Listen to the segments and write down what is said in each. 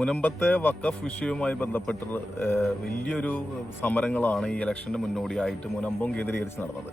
മുനമ്പത്തെ വക്കഫ് വിഷയവുമായി ബന്ധപ്പെട്ട വലിയൊരു സമരങ്ങളാണ് ഈ ഇലക്ഷന്റെ മുന്നോടിയായിട്ട് മുനമ്പം കേന്ദ്രീകരിച്ച് നടന്നത്.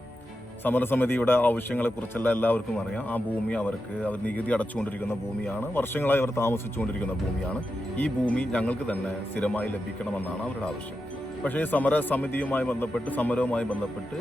സമരസമിതിയുടെ ആവശ്യങ്ങളെ കുറിച്ചെല്ലാം എല്ലാവർക്കും അറിയാം. ആ ഭൂമി അവർക്ക് അവർ നികുതി അടച്ചുകൊണ്ടിരിക്കുന്ന ഭൂമിയാണ്. വർഷങ്ങളായി അവർ താമസിച്ചുകൊണ്ടിരിക്കുന്ന ഭൂമിയാണ്. ഈ ഭൂമി ഞങ്ങൾക്ക് തന്നെ സ്ഥിരമായി ലഭിക്കണമെന്നാണ് അവരുടെ ആവശ്യം. പക്ഷേ ഈ സമര സമിതിയുമായി ബന്ധപ്പെട്ട് സമരവുമായി ബന്ധപ്പെട്ട്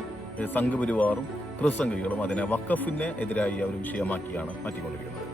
സംഘപരിവാറും ക്രിസംഘികളും അതിനെ വക്കഫിനെ എതിരായി അവർ വിഷയമാക്കിയാണ് മാറ്റിക്കൊണ്ടിരിക്കുന്നത്.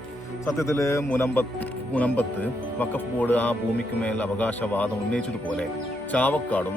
സത്യത്തിൽ മുനമ്പത്ത് മുനമ്പത്ത് വഖഫ് ബോർഡ് ആ ഭൂമിക്ക് മേൽ അവകാശവാദം ഉന്നയിച്ചതുപോലെ ചാവക്കാടും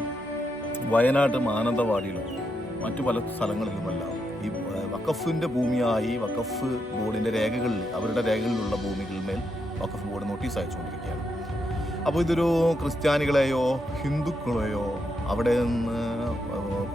വയനാട് മാനന്തവാടിയിലും മറ്റു പല സ്ഥലങ്ങളിലുമെല്ലാം. ഈ ഏഹ്, വഖഫിന്റെ ഭൂമിയായി വഖഫ് ബോർഡിന്റെ രേഖകളിൽ അവരുടെ രേഖകളിലുള്ള ഭൂമികളിന്മേൽ വഖഫ് ബോർഡ് നോട്ടീസ് അയച്ചുകൊണ്ടിരിക്കുകയാണ്. അപ്പോൾ ഇതൊരു ക്രിസ്ത്യാനികളെയോ ഹിന്ദുക്കളെയോ അവിടെ നിന്ന്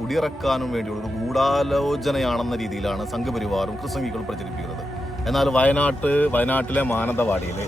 കുടിയിറക്കാനും വേണ്ടിയുള്ള ഒരു ഗൂഢാലോചനയാണെന്ന രീതിയിലാണ് സംഘപരിവാറും ക്രിസംഗികളും പ്രചരിപ്പിക്കുന്നത്. എന്നാൽ വയനാട്ട് വയനാട്ടിലെ മാനന്തവാടിയിലെ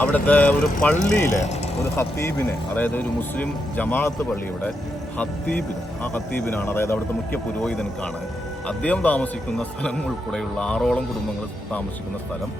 അവിടുത്തെ ഒരു പള്ളിയിലെ ഒരു ഹത്തീബിനെ അതായത് ഒരു മുസ്ലിം ജമാഅത്ത് പള്ളിയുടെ ഹത്തീബിന് ആ ഹത്തീബിനാണ് അതായത് അവിടുത്തെ മുഖ്യ പുരോഹിതനക്കാണ് അദ്ദേഹം താമസിക്കുന്ന സ്ഥലം ഉൾപ്പെടെയുള്ള ആറോളം കുടുംബങ്ങൾ താമസിക്കുന്ന സ്ഥലം.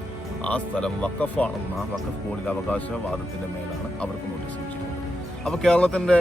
ആ സ്ഥലം വക്കഫാണെന്ന വക്കഫ് ബോർഡിലെ അവകാശവാദത്തിന്റെ മേലാണ് അവർക്ക് നോട്ടീസ് ലഭിച്ചിരിക്കുന്നത് അപ്പോൾ കേരളത്തിന്റെ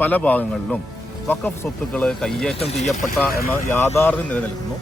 പല ഭാഗങ്ങളിലും വക്കഫ് സ്വത്തുക്കൾ കയ്യേറ്റം ചെയ്യപ്പെട്ട എന്ന യാഥാർത്ഥ്യം നിലനിൽക്കുന്നു.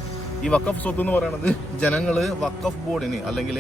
ഈ വക്കഫ് സ്വത്ത് എന്ന് പറയുന്നത് ജനങ്ങൾ വക്കഫ് ബോർഡിന് അല്ലെങ്കിൽ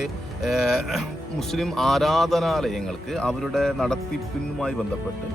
മുസ്ലിം ആരാധനാലയങ്ങൾക്ക് അവരുടെ നടത്തിപ്പിനുമായി ബന്ധപ്പെട്ട്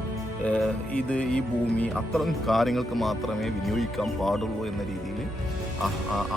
ഇത് ഈ ഭൂമി അത്തരം കാര്യങ്ങൾക്ക് മാത്രമേ വിനിയോഗിക്കാൻ പാടുള്ളൂ എന്ന രീതിയിൽ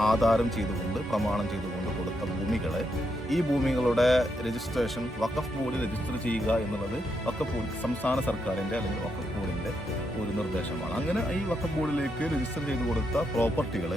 ആധാരം ചെയ്തുകൊണ്ട് പ്രമാണം ചെയ്തുകൊണ്ട് കൊടുത്ത ഭൂമികളെ ഈ ഭൂമികളുടെ രജിസ്ട്രേഷൻ വക്കഫ് ബോർഡിൽ രജിസ്റ്റർ ചെയ്യുക എന്നുള്ളത് വക്കഫ് ബോർഡ് സംസ്ഥാന സർക്കാരിന്റെ അല്ലെങ്കിൽ വക്കഫ് ബോർഡിന്റെ ഒരു നിർദ്ദേശമാണ്. അങ്ങനെ ഈ വക്കഫ് ബോർഡിലേക്ക് രജിസ്റ്റർ ചെയ്ത് കൊടുത്ത പ്രോപ്പർട്ടികൾ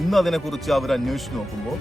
ഇന്ന് അതിനെക്കുറിച്ച് അവർ അന്വേഷിച്ച് നോക്കുമ്പോൾ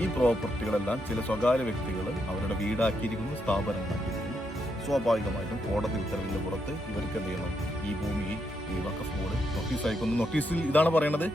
ഈ പ്രോപ്പർട്ടികളെല്ലാം ചില സ്വകാര്യ വ്യക്തികൾ അവരുടെ വീടാക്കിയിരിക്കുന്നു സ്ഥാപനങ്ങളാക്കിയിരിക്കുന്നു. സ്വാഭാവികമായിട്ടും കോടതി ഉത്തരവിന്റെ പുറത്ത് ഇവർക്ക് എന്ത് ചെയ്യണം? ഈ ഭൂമി ഈ വക്കഫ് ബോർഡ് നോട്ടീസ് അയക്കുന്നു. നോട്ടീസിൽ ഇതാണ് പറയണത്.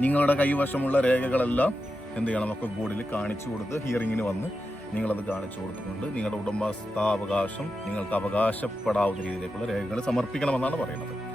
നിങ്ങളുടെ കൈവശമുള്ള രേഖകളെല്ലാം എന്ത് ചെയ്യണം? വക്കഫ് ബോർഡിൽ കാണിച്ചു കൊടുത്ത് ഹിയറിങ്ങിന് വന്ന് നിങ്ങളത് കാണിച്ചു കൊടുത്തുകൊണ്ട് നിങ്ങളുടെ ഉടമസ്ഥാവകാശം നിങ്ങൾക്ക് അവകാശപ്പെടാവുന്ന രീതിയിലേക്കുള്ള രേഖകൾ സമർപ്പിക്കണമെന്നാണ് പറയുന്നത്.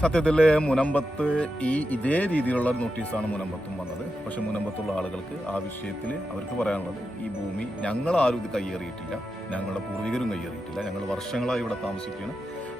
സത്യത്തിൽ മുനമ്പത്ത് ഈ ഇതേ രീതിയിലുള്ള ഒരു നോട്ടീസാണ് മുനമ്പത്തും വന്നത്. പക്ഷെ മുനമ്പത്തുള്ള ആളുകൾക്ക് ആ വിഷയത്തിൽ അവർക്ക് പറയാനുള്ളത് ഈ ഭൂമി ഞങ്ങൾ ആരും ഇത് കയ്യേറിയിട്ടില്ല ഞങ്ങളുടെ പൂർവികരും കയ്യേറിയിട്ടില്ല ഞങ്ങൾ വർഷങ്ങളായി ഇവിടെ താമസിക്കുകയാണ്.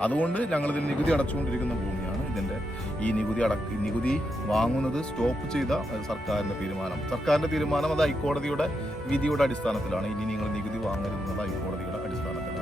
അതുകൊണ്ട് ഞങ്ങൾ ഇതിന് നികുതി അടച്ചുകൊണ്ടിരിക്കുന്ന ഭൂമിയാണ് ഇതിന്റെ ഈ നികുതി അടക്ക നികുതി വാങ്ങുന്നത് സ്റ്റോപ്പ് ചെയ്ത സർക്കാരിന്റെ തീരുമാനം. സർക്കാരിന്റെ തീരുമാനം അത് ഹൈക്കോടതിയുടെ വിധിയുടെ അടിസ്ഥാനത്തിലാണ്. ഇനി നിങ്ങൾ നികുതി വാങ്ങരുതെന്നുള്ള ഹൈക്കോടതിയുടെ അടിസ്ഥാനത്തിലാണ്.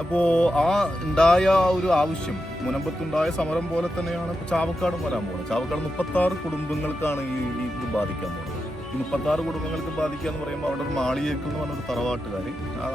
അപ്പോൾ ആ ഉണ്ടായ ഒരു ആവശ്യം മുനമ്പത്തുണ്ടായ സമരം പോലെ തന്നെയാണ് ഇപ്പോൾ ചാവക്കാടും വരാൻ പോകുന്നത്. ചാവക്കാട് മുപ്പത്താറ് കുടുംബങ്ങൾക്കാണ് ഈ ഇത് ബാധിക്കാൻ പോകുന്നത്. ഈ മുപ്പത്താറ് കുടുംബങ്ങൾക്ക് ബാധിക്കുക എന്ന് പറയുമ്പോൾ അവിടെ ഒരു മാളിയേക്ക് എന്ന് പറഞ്ഞൊരു തറവാട്ടുകാർ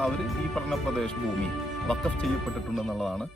അവർ ഈ പറഞ്ഞ പ്രദേശ ഭൂമി വക്കഫ് ചെയ്യപ്പെട്ടിട്ടുണ്ടെന്നുള്ളതാണ്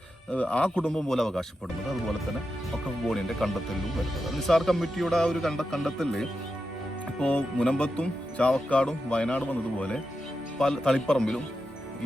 ആ കുടുംബം പോലെ അവകാശപ്പെടുന്നത്. അതുപോലെ തന്നെ വക്കഫ് ബോഡിന്റെ കണ്ടെത്തലിലും വരുന്നത്. നിസാർ കമ്മിറ്റിയുടെ ആ ഒരു കണ്ട കണ്ടെത്തലിൽ ഇപ്പോൾ മുനമ്പത്തും ചാവക്കാടും വയനാടും വന്നതുപോലെ പല തളിപ്പറമ്പിലും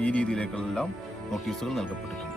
ഈ രീതിയിലേക്കെല്ലാം നോട്ടീസുകൾ നൽകപ്പെട്ടിട്ടുണ്ട്.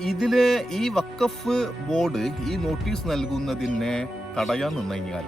ഇതിലെ ഈ വക്കഫ് ബോർഡ് ഈ നോട്ടീസ് നൽകുന്നതിനെ തടയാൻ നിന്ന് കഴിഞ്ഞാൽ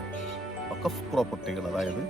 വക്കഫ് പ്രോപ്പർട്ടികൾ അതായത്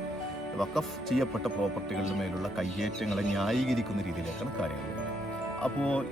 വക്കഫ് ചെയ്യപ്പെട്ട പ്രോപ്പർട്ടികളുടെ മേലുള്ള കയ്യേറ്റങ്ങളെ ന്യായീകരിക്കുന്ന രീതിയിലേക്കാണ് കാര്യങ്ങൾ അപ്പോൾ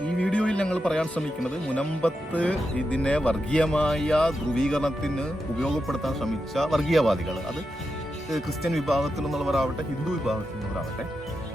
ഈ- വീഡിയോയിൽ ഞങ്ങൾ പറയാൻ ശ്രമിക്കുന്നത് മുനമ്പത്ത് ഇതിനെ വർഗീയമായ ധ്രുവീകരണത്തിന് ഉപയോഗപ്പെടുത്താൻ ശ്രമിച്ച വർഗീയവാദികൾ. അത് ക്രിസ്ത്യൻ വിഭാഗത്തിൽ നിന്നുള്ളവരാവട്ടെ ഹിന്ദു വിഭാഗത്തിൽ നിന്നുള്ളവരാവട്ടെ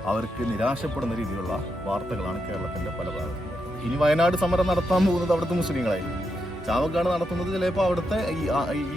അവർക്ക് നിരാശപ്പെടുന്ന രീതിയിലുള്ള വാർത്തകളാണ് കേരളത്തിന്റെ പല ഭാഗത്തും. ഇനി വയനാട് സമരം നടത്താൻ പോകുന്നത് അവിടുത്തെ മുസ്ലിങ്ങളായിരിക്കും. ചാവക്കാട് നടത്തുന്നത് ചിലപ്പോൾ അവിടുത്തെ ഈ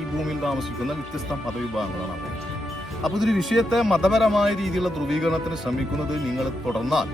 ഈ ഭൂമിയിൽ താമസിക്കുന്ന വ്യത്യസ്ത മതവിഭാഗങ്ങളാണ് അവിടെ. അപ്പോൾ ഇതൊരു വിഷയത്തെ മതപരമായ രീതിയിലുള്ള ധ്രുവീകരണത്തിന് ശ്രമിക്കുന്നത് നിങ്ങൾ തുടർന്നാൽ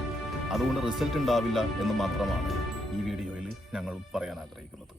അതുകൊണ്ട് റിസൾട്ട് ഉണ്ടാവില്ല എന്ന് മാത്രമാണ് ഈ വീഡിയോയിൽ ഞങ്ങൾ പറയാൻ ആഗ്രഹിക്കുന്നത്.